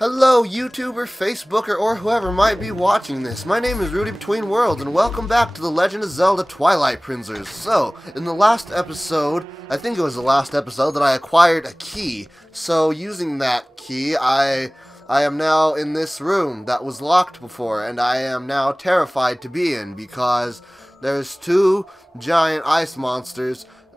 Hello, YouTuber, Facebooker, or whoever might be watching this. My name is Rudy Between Worlds, and welcome back to The Legend of Zelda Twilight Princess. So, in the last episode, I think it was the last episode, that I acquired a key. So, using that key, I... I am now in this room that was locked before, and I am now terrified to be in, because there's two giant ice monsters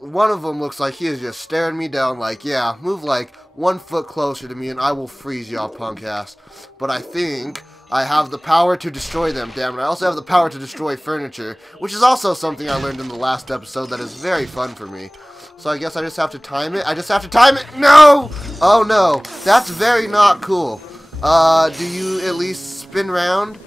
one of them looks like he is just staring me down like, yeah, move like one foot closer to me and I will freeze y'all punk ass. But I think I have the power to destroy them, damn it. I also have the power to destroy furniture, which is also something I learned in the last episode that is very fun for me. So I guess I just have to time it. I just have to time it. No! Oh no, that's very not cool. Uh, do you at least spin round?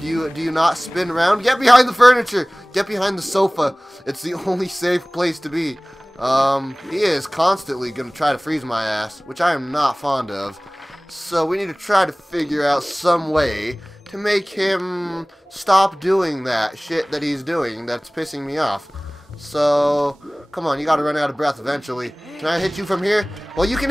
Do you do you not spin around? Get behind the furniture. Get behind the sofa. It's the only safe place to be. Um, he is constantly gonna try to freeze my ass, which I am not fond of. So we need to try to figure out some way to make him stop doing that shit that he's doing that's pissing me off. So, come on, you gotta run out of breath eventually. Can I hit you from here? Well, you can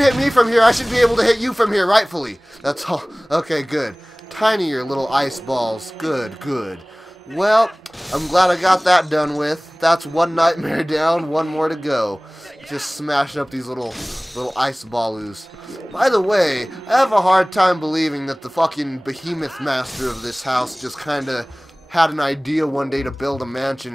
hit me from here. I should be able to hit you from here, rightfully. That's all. Okay, good tinier little ice balls. Good, good. Well, I'm glad I got that done with. That's one nightmare down, one more to go. Just smashing up these little little ice balloos. By the way, I have a hard time believing that the fucking behemoth master of this house just kinda had an idea one day to build a mansion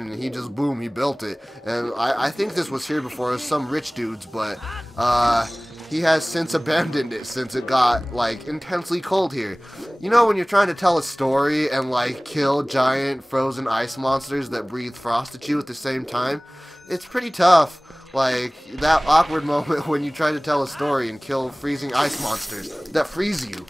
and he just boom he built it and I, I think this was here before some rich dudes but uh he has since abandoned it since it got, like, intensely cold here. You know when you're trying to tell a story and, like, kill giant frozen ice monsters that breathe frost at you at the same time? It's pretty tough. Like, that awkward moment when you try to tell a story and kill freezing ice monsters that freeze you.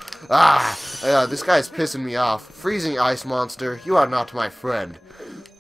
Ah! Uh, this guy's pissing me off. Freezing ice monster, you are not my friend.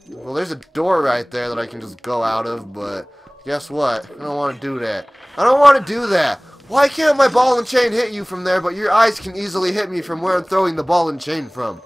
Well, there's a door right there that I can just go out of, but guess what? I don't want to do that. I don't want to do that. Why can't my ball and chain hit you from there, but your eyes can easily hit me from where I'm throwing the ball and chain from?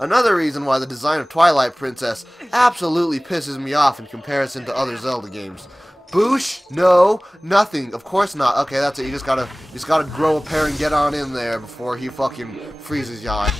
Another reason why the design of Twilight Princess absolutely pisses me off in comparison to other Zelda games. Boosh? No, nothing. Of course not. Okay, that's it. You just gotta, you just gotta grow a pair and get on in there before he fucking freezes y'all.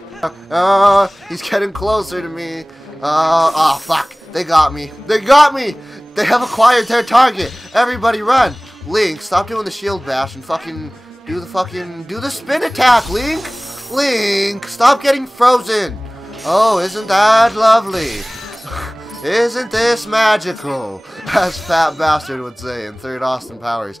Uh, he's getting closer to me. Uh, oh fuck. They got me. They got me. They have acquired their target. Everybody run. Link, stop doing the shield bash and fucking do the fucking do the spin attack, Link. Link, stop getting frozen. Oh, isn't that lovely? Isn't this magical? As Fat Bastard would say in Third Austin Powers.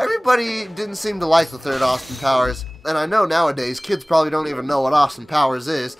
Everybody didn't seem to like the Third Austin Powers, and I know nowadays kids probably don't even know what Austin Powers is.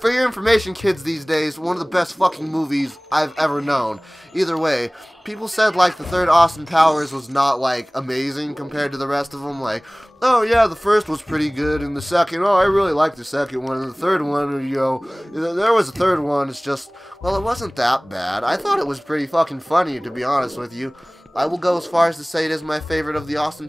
For your information, kids these days, one of the best fucking movies I've ever known. Either way, people said like the third Austin Powers was not like amazing compared to the rest of them. Like, oh yeah, the first was pretty good, and the second, oh I really liked the second one, and the third one, you know, there was a third one. It's just, well, it wasn't that bad. I thought it was pretty fucking funny, to be honest with you. I will go as far as to say it is my favorite of the Austin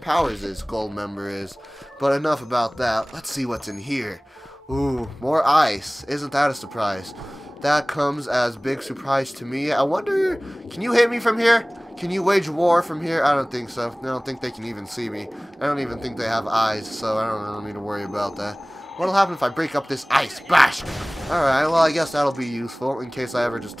Powers is, Goldmember is. But enough about that. Let's see what's in here. Ooh, more ice. Isn't that a surprise? That comes as big surprise to me. I wonder, can you hit me from here? Can you wage war from here? I don't think so. I don't think they can even see me. I don't even think they have eyes, so I don't, I don't need to worry about that. What'll happen if I break up this ice? Bash! Alright, well, I guess that'll be useful in case I ever just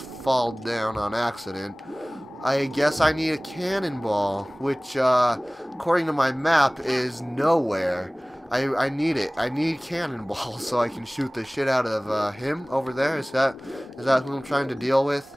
fall down on accident. I guess I need a cannonball, which, uh, according to my map, is nowhere. I, I need it. I need cannonballs so I can shoot the shit out of uh, him over there. Is that is that who I'm trying to deal with?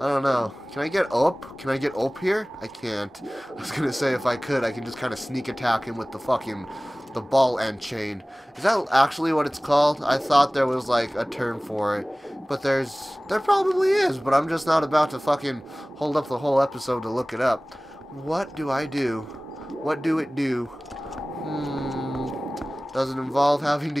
I don't know. Can I get up? Can I get up here? I can't. I was gonna say if I could, I can just kind of sneak attack him with the fucking the ball end chain. Is that actually what it's called? I thought there was like a term for it, but there's there probably is. But I'm just not about to fucking hold up the whole episode to look it up. What do I do? What do it do? Hmm. Does it involve having to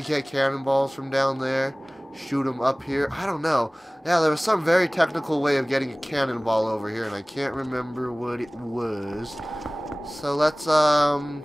get cannonballs from down there? Shoot them up here? I don't know. Yeah, there was some very technical way of getting a cannonball over here, and I can't remember what it was. So let's, um...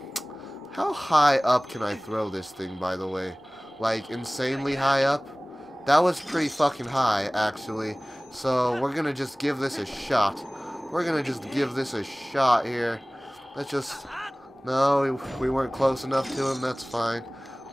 How high up can I throw this thing, by the way? Like, insanely high up? That was pretty fucking high, actually. So, we're gonna just give this a shot. We're gonna just give this a shot here. Let's just No, we, we weren't close enough to him. That's fine.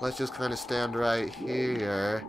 Let's just kind of stand right here.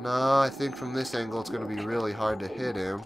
No, I think from this angle it's going to be really hard to hit him.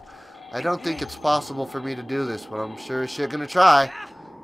I don't think it's possible for me to do this, but I'm sure as shit going to try.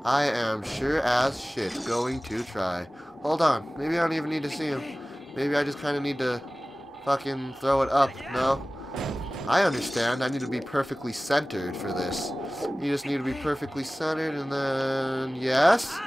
I am sure as shit going to try. Hold on. Maybe I don't even need to see him. Maybe I just kind of need to fucking throw it up. No? I understand. I need to be perfectly centered for this. You just need to be perfectly centered and then... Yes?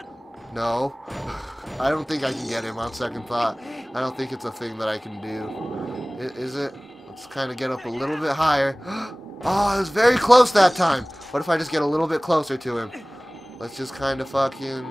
No. I don't think I can get him on second thought. I don't think it's a thing that I can do. Is it? Let's kind of get up a little bit higher. Oh, I was very close that time. What if I just get a little bit closer to him? Let's just kind of fucking...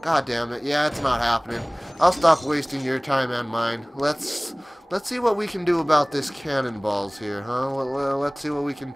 God damn it. Yeah, it's not happening. I'll stop wasting your time and mine. Let's let's see what we can do about this cannonballs here, huh? Let's see what we can...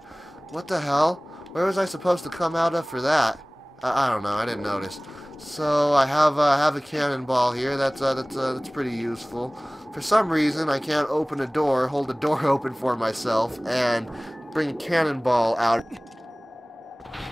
What the hell? Where was I supposed to come out of for that? I, I don't know. I didn't notice. So I have uh, have a cannonball here. That's uh, that's uh, that's pretty useful. For some reason, I can't open a door, hold a door open for myself, and bring a cannonball out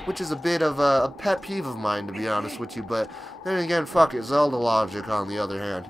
which is a bit of a, a, pet peeve of mine, to be honest with you, but then again, fuck it, Zelda logic on the other hand.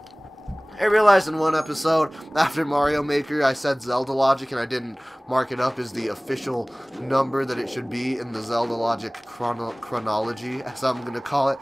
I realized in one episode, after Mario Maker, I said Zelda logic and I didn't mark it up as the official number that it should be in the Zelda logic chrono chronology, as I'm gonna call it.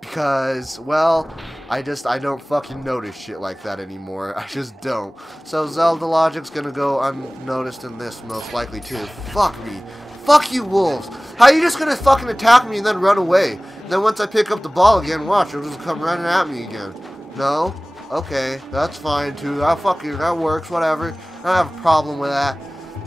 Because, well, I just, I don't fucking notice shit like that anymore. I just don't. So Zelda logic's gonna go unnoticed in this, most likely, too. Fuck me. Fuck you, wolves. How are you just gonna fucking attack me and then run away? And then once I pick up the ball again, watch, it'll just come running at me again. No? Okay, that's fine too. That fucking, that works, whatever. I don't have a problem with that.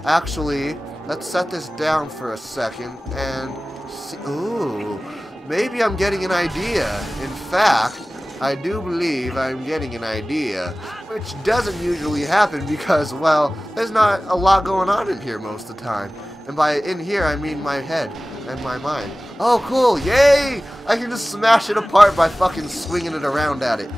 Actually, let's set this down for a second and see. Ooh, maybe I'm getting an idea. In fact, I do believe I'm getting an idea, which doesn't usually happen because, well, there's not a lot going on in here most of the time. And by in here, I mean my head and my mind. Oh, cool. Yay! I can just smash it apart by fucking swinging it around at it.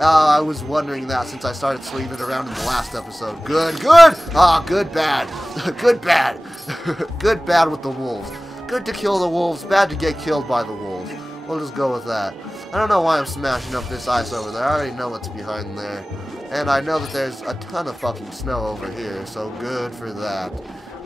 Uh, I was wondering that since I started swinging it around in the last episode. Good, good! Ah, good, bad. good, bad. good, bad with the wolves. Good to kill the wolves, bad to get killed by the wolves. We'll just go with that. I don't know why I'm smashing up this ice over there. I already know what's behind there. And I know that there's a ton of fucking snow over here, so good for that.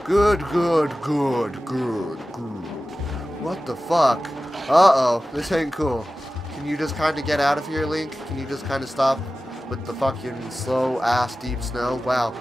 Good, good, good, good, good. What the fuck? Uh-oh, this ain't cool. Can you just kind of get out of here, Link? Can you just kind of stop with the fucking slow-ass deep snow? Wow.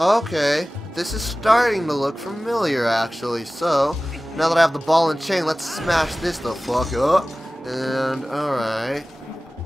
Okay, this is starting to look familiar, actually. So, now that I have the ball and chain, let's smash this the fuck up. And, alright.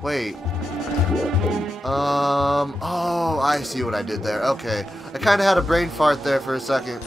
Wait. Um, oh, I see what I did there. Okay. I kind of had a brain fart there for a second.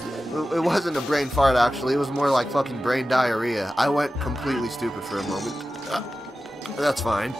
It wasn't a brain fart, actually. It was more like fucking brain diarrhea. I went completely stupid for a moment. Uh, that's fine.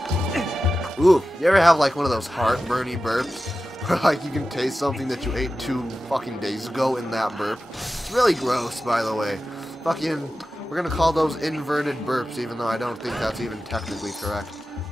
Ooh, you ever have like one of those heartburny burps? Where like you can taste something that you ate two fucking days ago in that burp? It's really gross, by the way. Fucking, we're gonna call those inverted burps, even though I don't think that's even technically correct.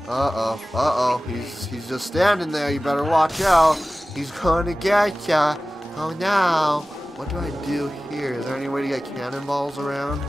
Uh-oh, uh-oh, he's, he's just standing there, you better watch out. He's gonna get ya. Oh no. What do I do here? Is there any way to get cannonballs around?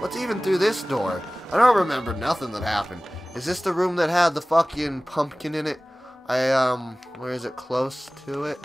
What's even through this door? I don't remember nothing that happened. Is this the room that had the fucking pumpkin in it? I, um, where is it? Close to it?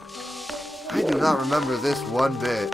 I do not remember this one bit.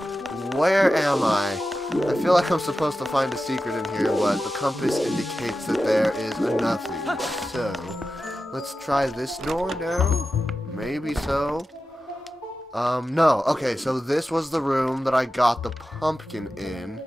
Where am I? I feel like I'm supposed to find a secret in here, but the compass indicates that there is nothing. So, let's try this door now. Maybe so. Um, no. Okay, so this was the room that I got the pumpkin in.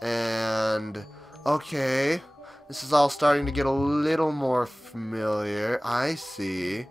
And, okay. This is all starting to get a little more familiar. I see.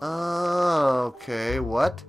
Oh, okay. What?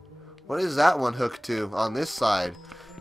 What is that one hooked to on this side?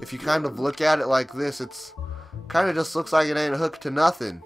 If you kind of look at it like this, it's kind of just looks like it ain't hooked to nothing.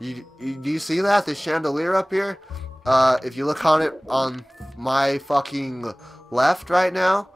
You, you do you see that? The chandelier up here? Uh, if you look on it on my fucking left right now,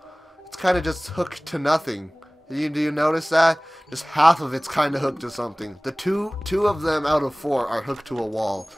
it's kind of just hooked to nothing. Do you, do you notice that? Just half of it's kind of hooked to something. The two two of them out of four are hooked to a wall,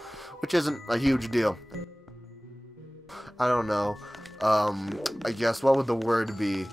which isn't a huge deal. I don't know. Um, I guess what would the word be?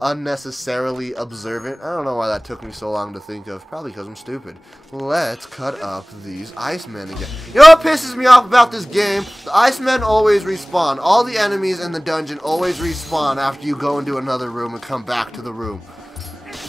Unnecessarily observant. I don't know why that took me so long to think of. Probably because I'm stupid. Let's cut up these Icemen again. You know what pisses me off about this game? The Icemen always respawn. All the enemies in the dungeon always respawn after you go into another room and come back to the room.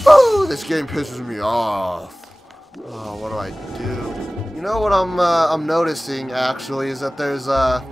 Oh, this game pisses me off. Oh, what do I do? You know what I'm uh, I'm noticing actually is that there's uh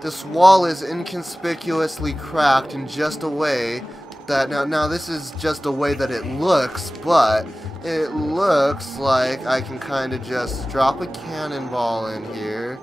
this wall is inconspicuously cracked in just a way that. Now now this is just a way that it looks but it looks like I can kind of just drop a cannonball in here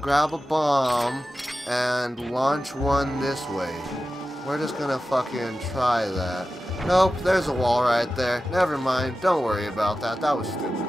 grab a bomb and launch one this way. We're just gonna fucking try that. Nope there's a wall right there. Never mind don't worry about that. That was stupid.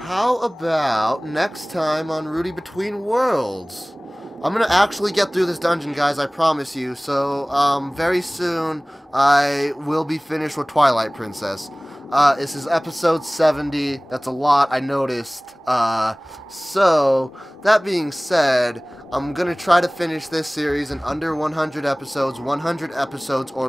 How about next time on Rudy Between Worlds I'm gonna actually get through this dungeon, guys, I promise you. So, um, very soon, I will be finished with Twilight Princess. Uh, this is episode 70. That's a lot, I noticed. Uh, so, that being said, I'm gonna try to finish this series in under 100 episodes, 100 episodes or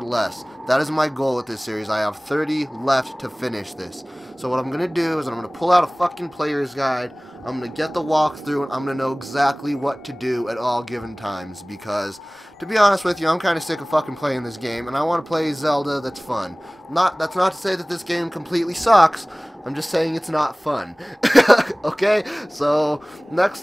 less. That is my goal with this series. I have 30 left to finish this. So what I'm gonna do is I'm gonna pull out a fucking player's guide. I'm going to get the walkthrough and I'm going to know exactly what to do at all given times because, to be honest with you, I'm kind of sick of fucking playing this game and I want to play Zelda that's fun. Not That's not to say that this game completely sucks, I'm just saying it's not fun. okay? So, next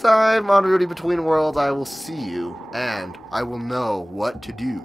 time on Rudy Between Worlds, I will see you and I will know what to do.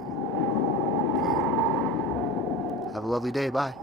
Have a lovely day. Bye.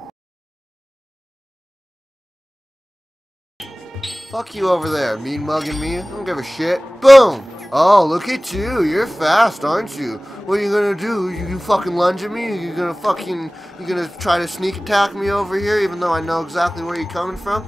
Fuck you over there, mean mugging me. I don't give a shit. Boom! Oh, look at you. You're fast, aren't you? What are you gonna do? You, you fucking lunge at me? You gonna fucking... You gonna try to sneak attack me over here even though I know exactly where you're coming from?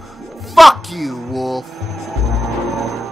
Fuck you, wolf!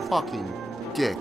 Fucking dick.